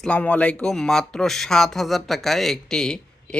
আসসালামু আলাইকুম। মাত্র সাত হাজার টাকায় একটি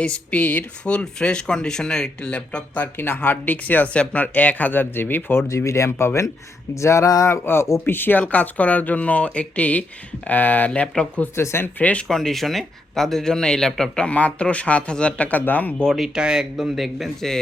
এইচপির ফুল ফ্রেশ কন্ডিশনের একটি ল্যাপটপ। তার কিনা হার্ড ডিস্কে আছে আপনার এক হাজার জিবি, ফোর জিবি র্যাম পাবেন। যারা অফিসিয়াল কাজ করার জন্য একটি ল্যাপটপ খুঁজতেছেন ফ্রেশ কন্ডিশনে, তাদের জন্য এই ল্যাপটপটা মাত্র সাত হাজার টাকা দাম। বডিটা একদম দেখবেন যে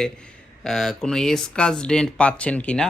কোনো এসকাজ ডেন্ট পাচ্ছেন কি না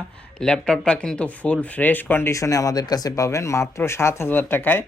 ল্যাপটপটা কিন্তু ফুল ফ্রেশ কন্ডিশনে আমাদের কাছে পাবেন। মাত্র সাত হাজার টাকায়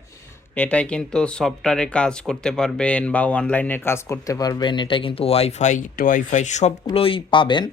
এটাই কিন্তু সফটওয়্যারে কাজ করতে পারবেন বা অনলাইনে কাজ করতে পারবেন। এটা কিন্তু ওয়াইফাই ওয়াইফাই সবগুলোই পাবেন।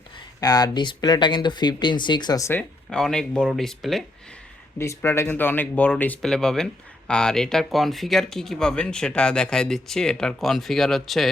আর ডিসপ্লেটা কিন্তু ফিফটিন সিক্স আছে, অনেক বড় ডিসপ্লে ডিসপ্লেটা কিন্তু অনেক বড় ডিসপ্লে পাবেন। আর এটার কনফিগার কি কি পাবেন সেটা দেখাই দিচ্ছি। এটার কনফিগার হচ্ছে,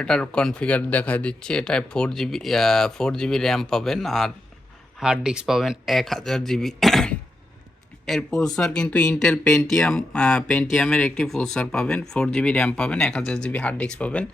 এটার কনফিগার দেখা দিচ্ছি। এটায় four GB four GB RAM পাবেন। আর হার্ড ডিস্ক পাবেন এক হাজার জিবি এর প্রসেসর কিন্তু ইন্টেল পেন্টিয়াম পেন্টিয়ামের একটি প্রসেসর পাবেন ফোর জিবি র্যাম পাবেন, এক হাজার জিবি হার্ড ডিস্ক পাবেন।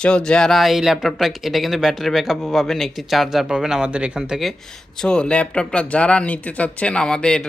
সো যারা এই ল্যাপটপটা এটা কিন্তু ব্যাটারি ব্যাকআপও পাবেন, একটি চার্জার পাবেন আমাদের এখান থেকে। সো ল্যাপটপটা যারা নিতে চাচ্ছেন, আমাদের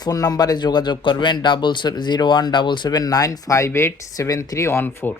ফোন নাম্বারে যোগাযোগ করবেন double zero one double seven nine five eight seven three one four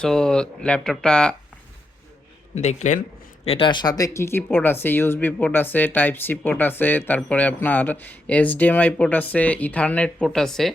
so ল্যাপটপটা দেখলেন। এটার সাথে কি কি পোর্ট আছে? ইউএসবি পোর্ট আছে টাইপ সি পোর্ট আছে, তারপরে আপনার এইচডিএমআই পোর্ট আছে ইথারনেট পোর্ট আছে,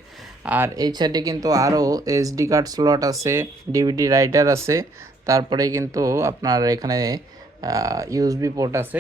আর এই সাইডে কিন্তু আরও এসডি কার্ড স্লট আছে ডিভিডি রাইটার আছে, তারপরে কিন্তু আপনার এখানে ইউএসবি পোর্ট আছে।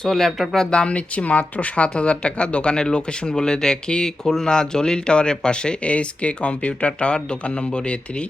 সো ল্যাপটপটার দাম নিচ্ছি মাত্র সাত হাজার টাকা। দোকানের লোকেশন বলে দেখি, খুলনা জলিল টাওয়ারের পাশে এইচকে কম্পিউটার টাওয়ার দোকান নম্বর এ থ্রি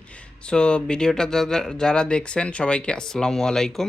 সো ভিডিওটা যারা- যারা দেখছেন, সবাইকে আসসালামু আলাইকুম।